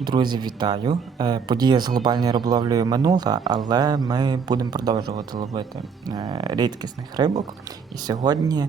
Друзі, вітаю! Е, Подія з глобальною риболовлею минула, але ми будемо продовжувати ловити е, рідкісних рибок. І сьогодні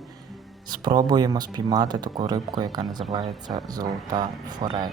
спробуємо спіймати таку рибку, яка називається золота форель.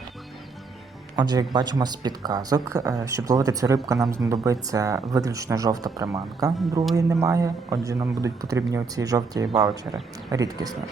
Отже, як бачимо з підказок, е, щоб ловити цю рибку, нам знадобиться виключно жовта приманка, другої немає. Отже, нам будуть потрібні оці жовті ваучери, рідкісні.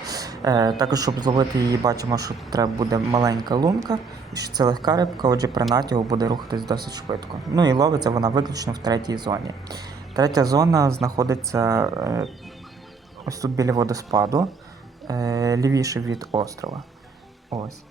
Е, Також, щоб зловити її, бачимо, що треба буде маленька лунка, що це легка рибка, отже, при натягу буде рухатись досить швидко. Ну і ловиться вона виключно в третій зоні. Третя зона знаходиться е, ось тут біля водоспаду, лівіше від острова. Ось.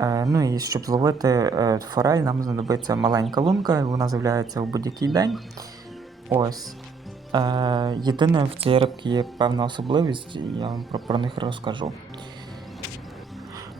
Е, Ну і щоб зловити е, форель, нам знадобиться маленька лунка, вона з'являється в будь-який день. Ось. Е, Єдине в цій рибці є певна особливість, я вам про, про них розкажу.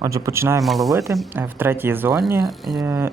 Отже, починаємо ловити в третій зоні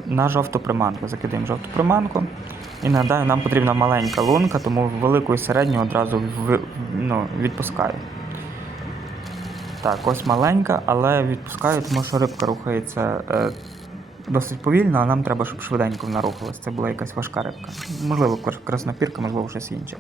на жовту приманку. Закидаємо жовту приманку. І нагадаю, нам потрібна маленька лунка, тому велику і середню одразу в- ну, відпускаю. Так, ось маленька, але відпускаю, тому що рибка рухається е, досить повільно, а нам треба, щоб швиденько вона рухалась. Це була якась важка рибка. Можливо, краснопірка, можливо, щось інше.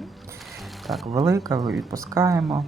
Так, велика, відпускаємо.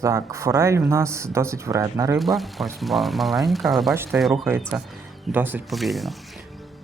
Так, форель в нас досить вредна риба. Ось маленька, але бачите, рухається досить повільно.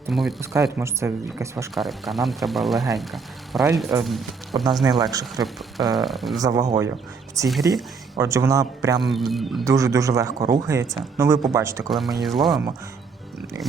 Тому відпускаю, тому що це якась важка рибка, нам треба легенька. Форель е, одна з найлегших риб е, за вагою в цій грі. Отже, вона прям дуже-дуже легко рухається. Ну, ви побачите, коли ми її зловимо,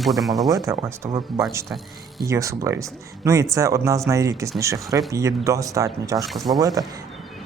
будемо ловити, ось, то ви побачите її особливість. Ну і це одна з найрідкісніших риб, її достатньо тяжко зловити,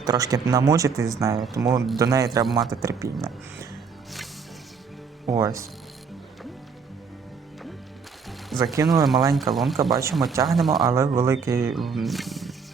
трошки намучитись з нею, тому до неї треба мати терпіння. Ось. Закинули маленька лунка, бачимо, тягнемо, але великий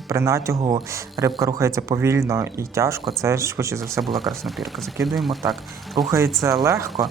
при натягу рибка рухається повільно і тяжко. Це швидше за все була краснопірка. Закидуємо так. Рухається легко,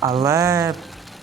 але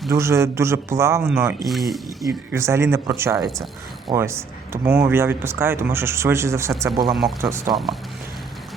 дуже дуже плавно і, і, і взагалі не прочається. Ось. Тому я відпускаю, тому що швидше за все це була моктостома.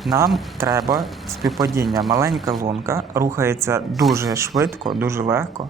Нам треба співпадіння. Маленька лунка рухається дуже швидко, дуже легко.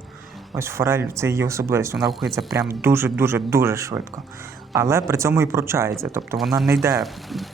Ось форель це її особливість. Вона рухається прям дуже-дуже дуже швидко. Але при цьому і пручається. Тобто вона не йде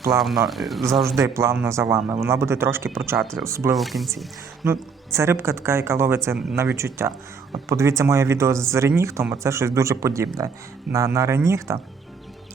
плавно, завжди плавно за вами. Вона буде трошки пручати, особливо в кінці. Ну, це рибка така, яка ловиться на відчуття. От подивіться моє відео з реніхтом, це щось дуже подібне на, на реніхта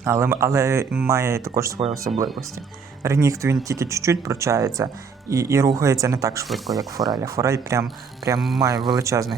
але, але має також свої особливості. Реніхт він тільки чуть-чуть пручається і, і рухається не так швидко, як форель. Форель прям, прям має величезну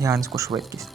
гігантську швидкість.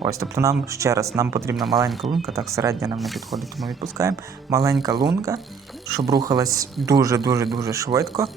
Ось, тобто нам ще раз нам потрібна маленька лунка, так середня нам не підходить, тому відпускаємо. Маленька лунка, щоб рухалась дуже-дуже дуже швидко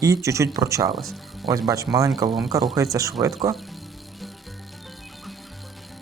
і чуть-чуть пручалась. Ось бач, маленька лунка рухається швидко,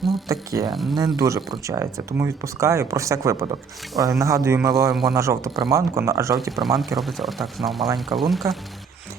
Ну, таке, не дуже пручається, тому відпускаю про всяк випадок. Е, Нагадую, ми ловимо на жовту приманку, а жовті приманки робляться отак, знову маленька лунка.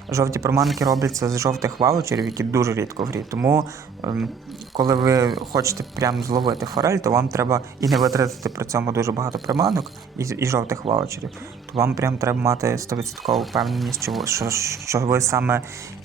Жовті приманки робляться з жовтих ваучерів, які дуже рідко в грі. Тому, ем, коли ви хочете прям зловити форель, то вам треба і не витратити при цьому дуже багато приманок і, і жовтих ваучерів, то вам прям треба мати 100% впевненість, що, що, що ви саме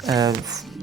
е,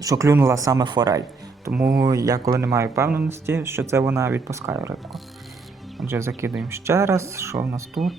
що клюнула саме форель. Тому я, коли не маю впевненості, що це вона, відпускаю рибку. Отже, закидуємо ще раз. Що в нас тут?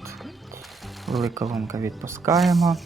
Велика лунка відпускаємо.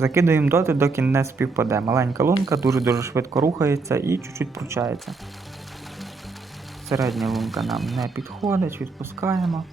Закидуємо доти, доки не співпаде. Маленька лунка дуже-дуже швидко рухається і чуть-чуть пручається. Середня лунка нам не підходить, відпускаємо.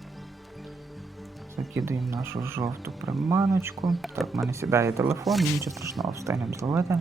Закидуємо нашу жовту приманочку. Так, в мене сідає телефон, нічого страшного, встигнемо зловити.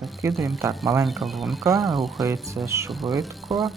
Закидуємо. Так, маленька лунка, рухається швидко.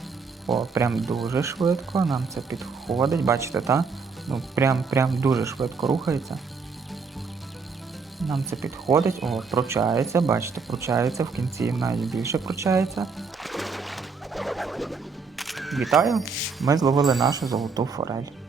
О, прям дуже швидко. Нам це підходить. Бачите, так? Ну, прям, прям дуже швидко рухається. Нам це підходить. О, пручається, бачите, пручається, в кінці найбільше пручається. Вітаю! Ми зловили нашу золоту форель.